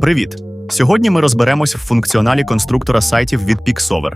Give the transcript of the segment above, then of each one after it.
Привіт! Сьогодні ми розберемось в функціоналі конструктора сайтів від Pixover.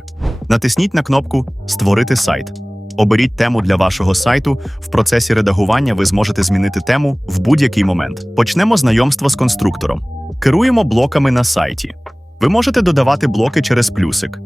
Натисніть на кнопку Створити сайт. Оберіть тему для вашого сайту. В процесі редагування ви зможете змінити тему в будь-який момент. Почнемо знайомство з конструктором. Керуємо блоками на сайті. Ви можете додавати блоки через плюсик,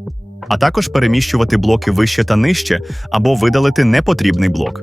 а також переміщувати блоки вище та нижче або видалити непотрібний блок.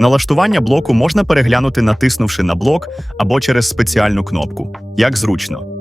Налаштування блоку можна переглянути, натиснувши на блок або через спеціальну кнопку, як зручно.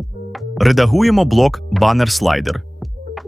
Редагуємо блок Банер слайдер.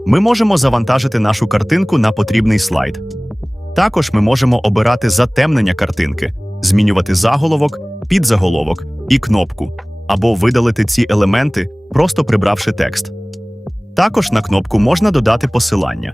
Ми можемо завантажити нашу картинку на потрібний слайд. Також ми можемо обирати затемнення картинки, змінювати заголовок, підзаголовок і кнопку, або видалити ці елементи, просто прибравши текст. Також на кнопку можна додати посилання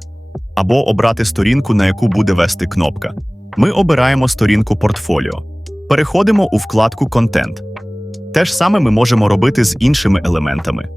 або обрати сторінку, на яку буде вести кнопка. Ми обираємо сторінку портфоліо. Переходимо у вкладку Контент. Те ж саме ми можемо робити з іншими елементами,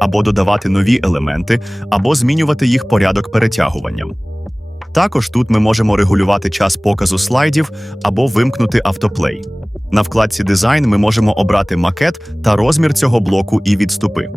або додавати нові елементи, або змінювати їх порядок перетягуванням. Також тут ми можемо регулювати час показу слайдів або вимкнути автоплей. На вкладці Дизайн ми можемо обрати макет та розмір цього блоку і відступи.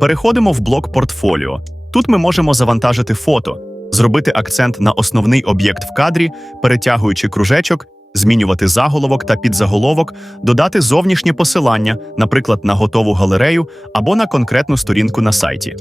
Переходимо в блок Портфоліо. Тут ми можемо завантажити фото, зробити акцент на основний об'єкт в кадрі, перетягуючи кружечок, змінювати заголовок та підзаголовок, додати зовнішнє посилання, наприклад, на готову галерею або на конкретну сторінку на сайті.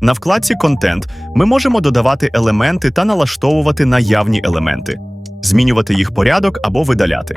На вкладці Контент ми можемо додавати елементи та налаштовувати наявні елементи, змінювати їх порядок або видаляти.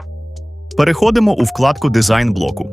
Переходимо у вкладку Дизайн блоку.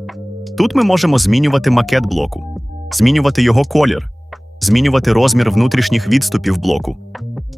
Тут ми можемо змінювати макет блоку, змінювати його колір, змінювати розмір внутрішніх відступів блоку.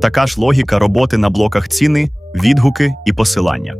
Така ж логіка роботи на блоках ціни, відгуки і посилання.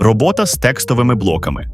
Робота з текстовими блоками.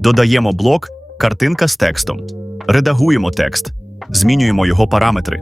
Додаємо блок, картинка з текстом. Редагуємо текст, змінюємо його параметри.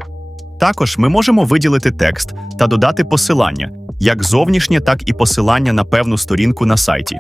Також ми можемо виділити текст та додати посилання, як зовнішнє, так і посилання на певну сторінку на сайті.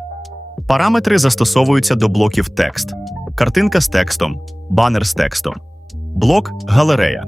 Параметри застосовуються до блоків текст, картинка з текстом, банер з текстом, блок галерея.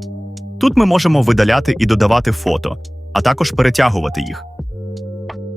Тут ми можемо видаляти і додавати фото, а також перетягувати їх.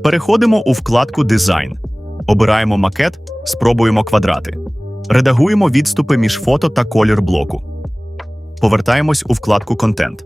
Переходимо у вкладку Дизайн. Обираємо макет, спробуємо квадрати. Редагуємо відступи між фото та колір блоку. Повертаємось у вкладку Контент.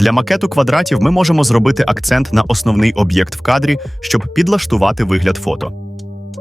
Для макету квадратів ми можемо зробити акцент на основний об'єкт в кадрі, щоб підлаштувати вигляд фото.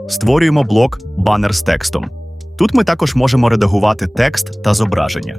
Створюємо блок Банер з текстом. Тут ми також можемо редагувати текст та зображення.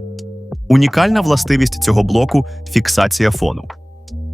Унікальна властивість цього блоку фіксація фону.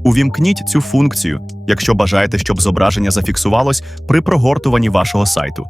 Увімкніть цю функцію, якщо бажаєте, щоб зображення зафіксувалось при прогортуванні вашого сайту.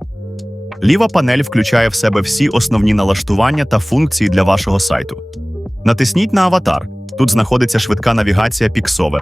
Ліва панель включає в себе всі основні налаштування та функції для вашого сайту. Натисніть на аватар. Тут знаходиться швидка навігація Pixover.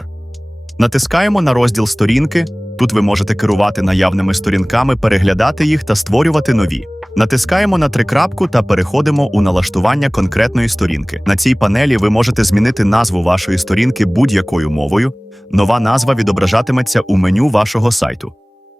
Натискаємо на розділ сторінки. Тут ви можете керувати наявними сторінками, переглядати їх та створювати нові. Натискаємо на трикрапку та переходимо у налаштування конкретної сторінки. На цій панелі ви можете змінити назву вашої сторінки будь-якою мовою. Нова назва відображатиметься у меню вашого сайту.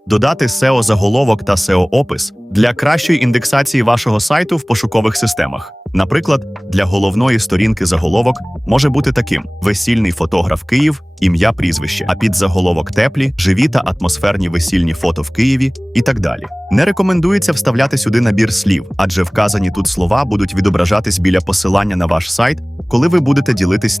Додати SEO заголовок та SEO опис для кращої індексації вашого сайту в пошукових системах. Наприклад, для головної сторінки заголовок може бути таким: весільний фотограф Київ, ім'я, прізвище, а під заголовок теплі, живі та атмосферні весільні фото в Києві і так далі. Не рекомендується вставляти сюди набір слів, адже вказані тут слова будуть відображатись біля посилання на ваш сайт, коли ви будете ділитись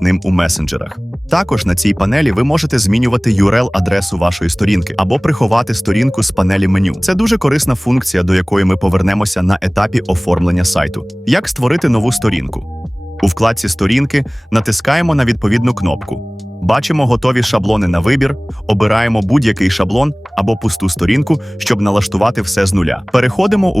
ним у месенджерах. Також на цій панелі ви можете змінювати URL-адресу вашої сторінки або приховати сторінку з панелі меню. Це дуже корисна функція, до якої ми повернемося на етапі оформлення сайту. Як створити нову сторінку? У вкладці сторінки натискаємо на відповідну кнопку. Бачимо готові шаблони на вибір, обираємо будь-який шаблон або пусту сторінку, щоб налаштувати все з нуля. Переходимо у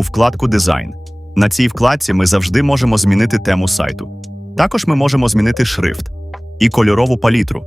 вкладку Дизайн. На цій вкладці ми завжди можемо змінити тему сайту. Також ми можемо змінити шрифт і кольорову палітру.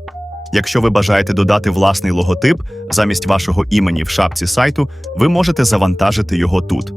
Якщо ви бажаєте додати власний логотип замість вашого імені в шапці сайту, ви можете завантажити його тут.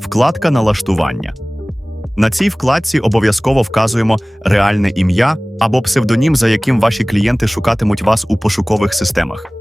Вкладка Налаштування. На цій вкладці обов'язково вказуємо реальне ім'я або псевдонім, за яким ваші клієнти шукатимуть вас у пошукових системах.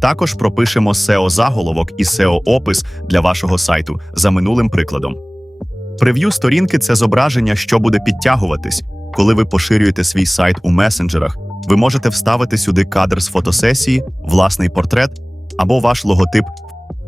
Також пропишемо SEO-заголовок і SEO-опис для вашого сайту за минулим прикладом. Прев'ю сторінки це зображення, що буде підтягуватись, коли ви поширюєте свій сайт у месенджерах. Ви можете вставити сюди кадр з фотосесії, власний портрет або ваш логотип.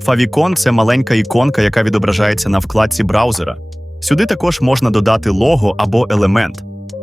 Favicon – це маленька іконка, яка відображається на вкладці браузера. Сюди також можна додати лого або елемент.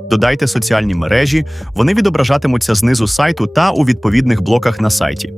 додайте соціальні мережі, вони відображатимуться знизу сайту та у відповідних блоках на сайті.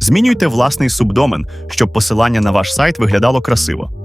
Змінюйте власний субдомен, щоб посилання на ваш сайт виглядало красиво.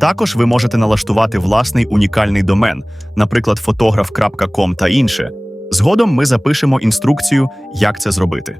Також ви можете налаштувати власний унікальний домен, наприклад, фотограф.com та інше. Згодом ми запишемо інструкцію, як це зробити.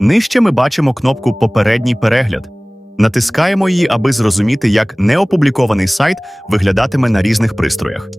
Нижче ми бачимо кнопку Попередній перегляд. Натискаємо її, аби зрозуміти, як неопублікований сайт виглядатиме на різних пристроях.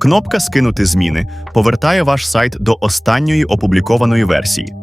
Кнопка Скинути зміни повертає ваш сайт до останньої опублікованої версії.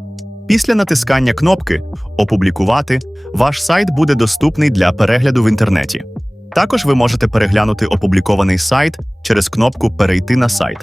Після натискання кнопки Опублікувати ваш сайт буде доступний для перегляду в інтернеті. Також ви можете переглянути опублікований сайт через кнопку Перейти на сайт.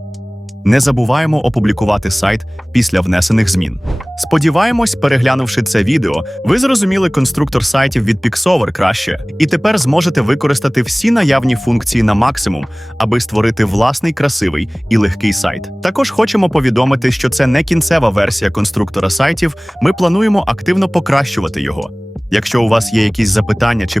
Не забуваємо опублікувати сайт після внесених змін. Сподіваємось, переглянувши це відео, ви зрозуміли конструктор сайтів від Pixover краще, і тепер зможете використати всі наявні функції на максимум, аби створити власний красивий і легкий сайт. Також хочемо повідомити, що це не кінцева версія конструктора сайтів. Ми плануємо активно покращувати його. Якщо у вас є якісь запитання чи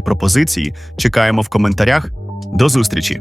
пропозиції, чекаємо в коментарях. До зустрічі!